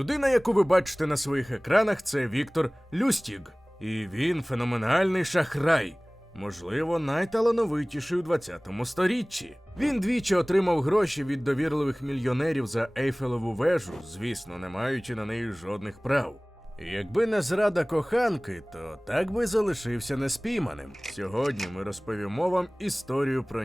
Людина, яку ви бачите на своїх екранах, це Віктор Люстіг. І він феноменальний шахрай. Можливо, найталановитіший у 20 сторіччі. Він двічі отримав гроші від довірливих мільйонерів за Ейфелеву вежу, звісно, не маючи на неї жодних прав. Якби не зрада коханки, то так би залишився неспійманим. Сьогодні ми розповімо вам історію про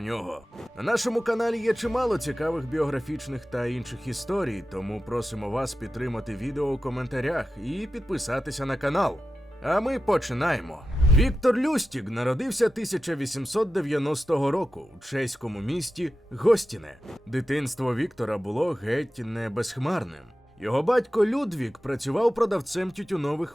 нього. На нашому каналі є чимало цікавих біографічних та інших історій, тому просимо вас підтримати відео у коментарях і підписатися на канал. А ми починаємо. Віктор Люстік народився 1890 року у чеському місті Гостіне. Дитинство Віктора було геть не безхмарним. Його батько Людвік працював продавцем тютюнових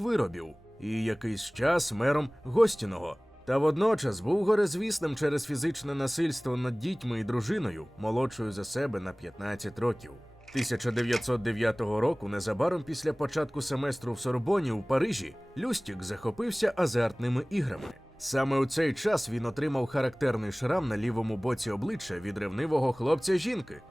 виробів і якийсь час мером Гостіного. Та водночас був горизвісним через фізичне насильство над дітьми і дружиною, молодшою за себе на 15 років. 1909 року, незабаром після початку семестру в Сорбоні у Парижі, Люстік захопився азартними іграми. Саме у цей час він отримав характерний шрам на лівому боці обличчя від ревнивого хлопця жінки,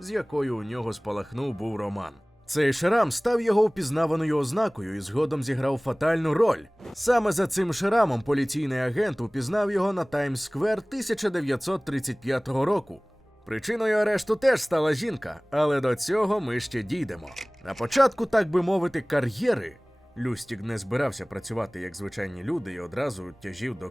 з якою у нього спалахнув був роман. Цей шрам став його впізнаваною ознакою і згодом зіграв фатальну роль. Саме за цим шрамом поліційний агент упізнав його на Таймс-сквер 1935 року. Причиною арешту теж стала жінка, але до цього ми ще дійдемо. На початку, так би мовити, кар'єри. Люстік не збирався працювати як звичайні люди і одразу тяжів до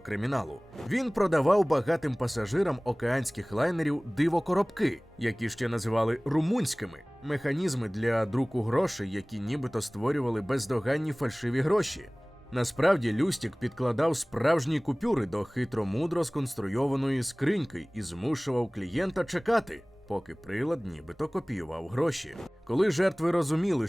криміналу. Він продавав багатим пасажирам океанських лайнерів дивокоробки, які ще називали румунськими механізми для друку грошей, які нібито створювали бездоганні фальшиві гроші. Насправді Люстік підкладав справжні купюри до хитро-мудро сконструйованої скриньки і змушував клієнта чекати, поки прилад нібито копіював гроші. Коли жертви розуміли,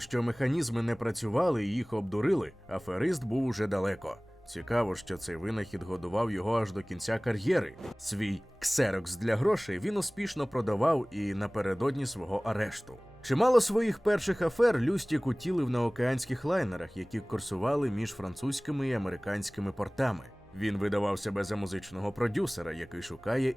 що механізми не працювали і їх обдурили, аферист був уже далеко. Цікаво, що цей винахід годував його аж до кінця кар'єри. Свій ксерокс для грошей він успішно продавав і напередодні свого арешту. Чимало своїх перших афер Люстік утілив на океанських лайнерах, які курсували між французькими і американськими портами. Він видавав себе за музичного продюсера, який шукає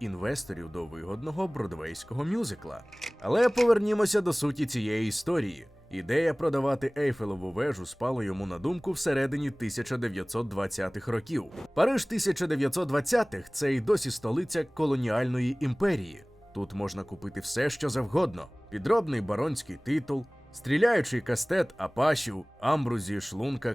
інвесторів до вигодного бродвейського мюзикла. Але повернімося до суті цієї історії. Ідея продавати Ейфелеву вежу спала йому на думку всередині 1920-х років. Париж 1920-х – це й досі столиця колоніальної імперії. Тут можна купити все, що завгодно: підробний баронський титул, стріляючий кастет апашів, амбрузі, шлунка,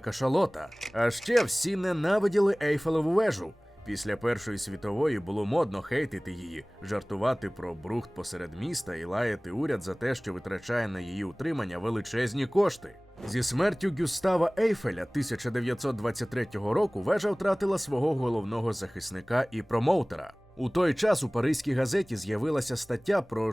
кашалота. А ще всі ненавиділи Ейфелеву вежу. Після Першої світової було модно хейтити її, жартувати про брухт посеред міста і лаяти уряд за те, що витрачає на її утримання величезні кошти. Зі смертю Гюстава Ейфеля 1923 року вежа втратила свого головного захисника і промоутера. У той час у паризькій газеті з'явилася стаття про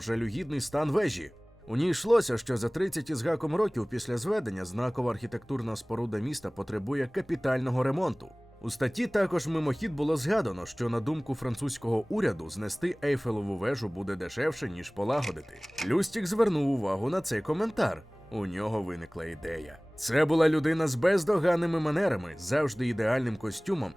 жалюгідний стан вежі. У ній йшлося, що за 30 із гаком років після зведення знакова архітектурна споруда міста потребує капітального ремонту. У статті також мимохід було згадано, що на думку французького уряду знести Ейфелеву вежу буде дешевше, ніж полагодити. Люстік звернув увагу на цей коментар. У нього виникла ідея. Це була людина з бездоганними манерами, завжди ідеальним костюмом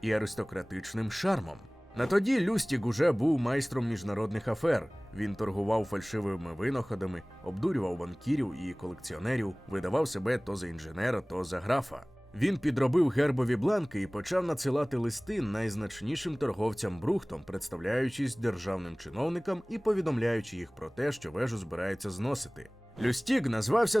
і аристократичним шармом. На тоді Люстік уже був майстром міжнародних афер. Він торгував фальшивими винаходами, обдурював банкірів і колекціонерів, видавав себе то за інженера, то за графа. Він підробив гербові бланки і почав надсилати листи найзначнішим торговцям брухтом, представляючись державним чиновникам і повідомляючи їх про те, що вежу збирається зносити. Люстіг назвався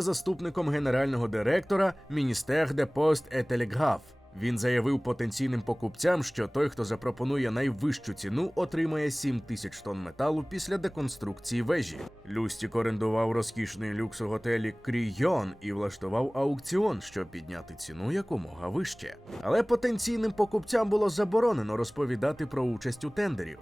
заступником генерального директора Міністер де Пост et Телеграф. Він заявив потенційним покупцям, що той, хто запропонує найвищу ціну, отримає 7 тисяч тонн металу після деконструкції вежі. Люстік орендував розкішний люкс у готелі Крійон і влаштував аукціон, щоб підняти ціну якомога вище. Але потенційним покупцям було заборонено розповідати про участь у тендері,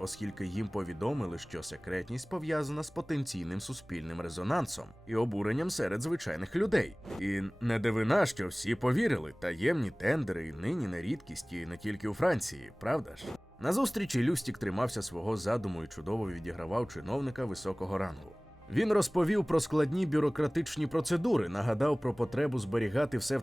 оскільки їм повідомили, що секретність пов'язана з потенційним суспільним резонансом і обуренням серед звичайних людей. І не дивина, що всі повірили, таємні тендери нині не рідкість і не тільки у Франції, правда ж? На зустрічі Люстік тримався свого задуму і чудово відігравав чиновника високого рангу. Він розповів про складні бюрократичні процедури, нагадав про потребу зберігати все в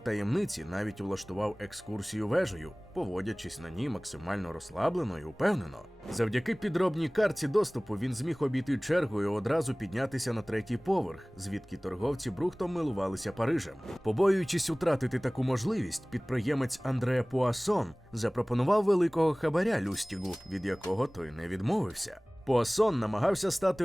таємниці, навіть влаштував екскурсію вежею, поводячись на ній максимально розслаблено і упевнено. Завдяки підробній карті доступу він зміг обійти чергу і одразу піднятися на третій поверх, звідки торговці брухтом милувалися Парижем. Побоюючись втратити таку можливість, підприємець Андре Пуасон запропонував великого хабаря Люстігу, від якого той не відмовився. Пуасон намагався стати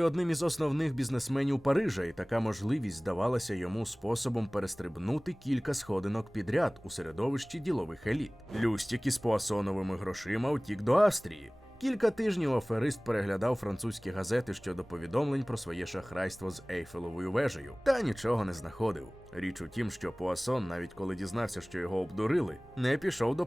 одним із основних бізнесменів Парижа, і така можливість здавалася йому способом перестрибнути кілька сходинок підряд у середовищі ділових еліт. Люстік із Пуасоновими грошима втік до Австрії. Кілька тижнів аферист переглядав французькі газети щодо повідомлень про своє шахрайство з Ейфелевою вежею, та нічого не знаходив. Річ у тім, що Пуасон, навіть коли дізнався, що його обдурили, не пішов до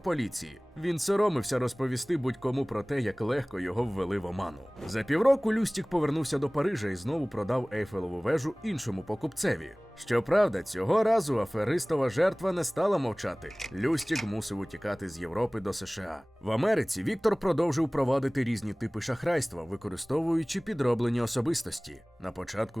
поліції. Він соромився розповісти будь-кому про те, як легко його ввели в оману. За півроку Люстік повернувся до Парижа і знову продав Ейфелеву вежу іншому покупцеві. Щоправда, цього разу аферистова жертва не стала мовчати. Люстік мусив утікати з Європи до США. В Америці Віктор продовжив провадити різні типи шахрайства, використовуючи підроблені особистості. На початку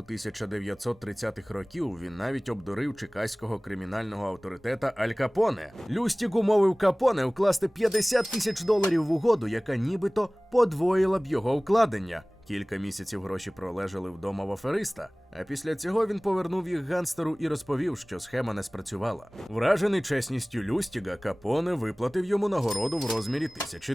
1930-х років він навіть обдурив чекаського кримінального авторитета Аль Капоне. Люстік умовив Капоне вкласти 50 тисяч доларів в угоду, яка нібито подвоїла б його вкладення. Кілька місяців гроші пролежали вдома в афериста, а після цього він повернув їх ганстеру і розповів, що схема не спрацювала. Вражений чесністю Люстіга, Капоне виплатив йому нагороду в розмірі тисячі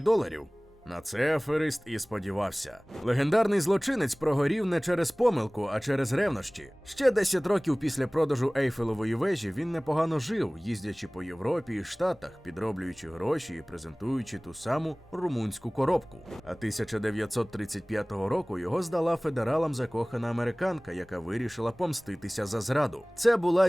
доларів. На це аферист і сподівався. Легендарний злочинець прогорів не через помилку, а через ревнощі. Ще 10 років після продажу Ейфелевої вежі він непогано жив, їздячи по Європі і Штатах, підроблюючи гроші і презентуючи ту саму румунську коробку. А 1935 року його здала федералам закохана американка, яка вирішила помститися за зраду. Це була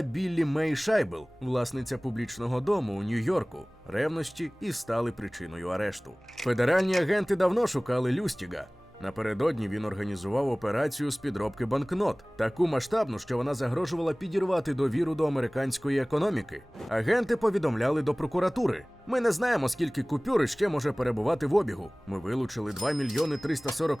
Біллі Мей Шайбел, власниця публічного дому у Нью-Йорку. Ревнощі і стали причиною арешту. Федеральні агенти давно шукали Люстіга. Напередодні він організував операцію з підробки банкнот, таку масштабну, що вона загрожувала підірвати довіру до американської економіки. Агенти повідомляли до прокуратури: ми не знаємо, скільки купюр ще може перебувати в обігу. Ми вилучили 2 мільйони 340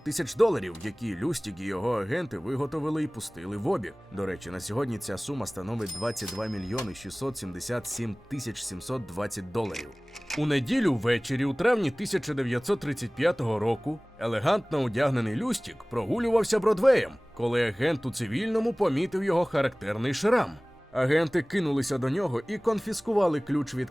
тисяч доларів, які Люстіг і його агенти виготовили і пустили в обіг. До речі, на сьогодні ця сума становить 22 мільйони 677 тисяч 720 доларів. У неділю ввечері, у травні 1935 року, елегантно одягнений Люстік прогулювався Бродвеєм, коли агент у цивільному помітив його характерний шрам. Агенти кинулися до нього і конфіскували ключ від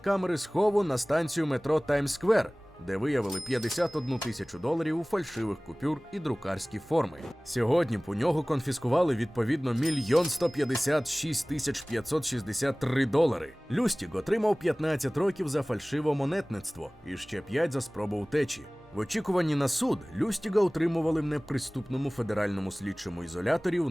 камери схову на станцію метро Таймс-сквер, де виявили 51 тисячу доларів у фальшивих купюр і друкарські форми. Сьогодні у нього конфіскували відповідно мільйон 156 тисяч 563 долари. Люстік отримав 15 років за фальшивомонетництво і ще 5 за спробу утечі. В очікуванні на суд Люстіга утримували в неприступному федеральному слідчому ізоляторі у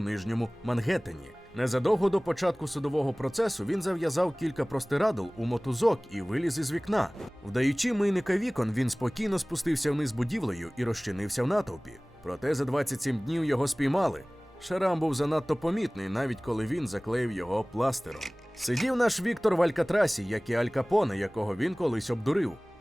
нижньому Мангеттені. Незадовго до початку судового процесу він зав'язав кілька простирадл у мотузок і виліз із вікна. Вдаючи мийника вікон, він спокійно спустився вниз будівлею і розчинився в натовпі. Проте за 27 днів його спіймали. Шарам був занадто помітний, навіть коли він заклеїв його пластером. Сидів наш Віктор в Алькатрасі, як і Аль Капоне, якого він колись обдурив.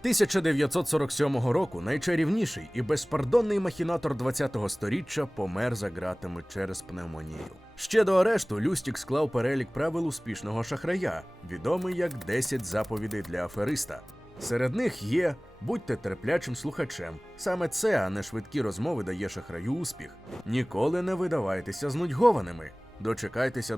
1947 року найчарівніший і безпардонний махінатор 20-го сторіччя помер за ґратами через пневмонію. Ще до арешту Люстік склав перелік правил успішного шахрая, відомий як 10 заповідей для афериста. Серед них є будьте терплячим слухачем. Саме це, а не швидкі розмови, дає шахраю успіх. Ніколи не видавайтеся знудьгованими. Дочекайтеся,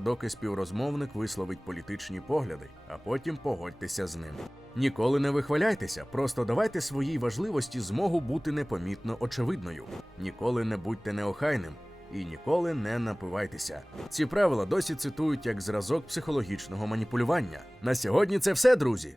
доки співрозмовник висловить політичні погляди, а потім погодьтеся з ним. Ніколи не вихваляйтеся, просто давайте своїй важливості змогу бути непомітно очевидною. Ніколи не будьте неохайним і ніколи не напивайтеся. Ці правила досі цитують як зразок психологічного маніпулювання. На сьогодні це все, друзі.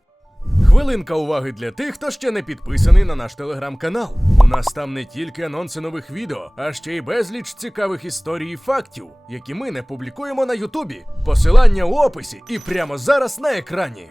Хвилинка уваги для тих, хто ще не підписаний на наш телеграм-канал. У нас там не тільки анонси нових відео, а ще й безліч цікавих історій і фактів, які ми не публікуємо на Ютубі. Посилання у описі і прямо зараз на екрані.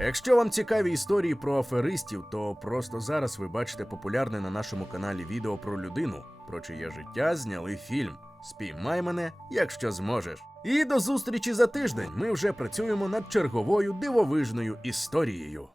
Якщо вам цікаві історії про аферистів, то просто зараз ви бачите популярне на нашому каналі відео про людину, про чиє життя зняли фільм. Спіймай мене, якщо зможеш. І до зустрічі за тиждень. Ми вже працюємо над черговою дивовижною історією.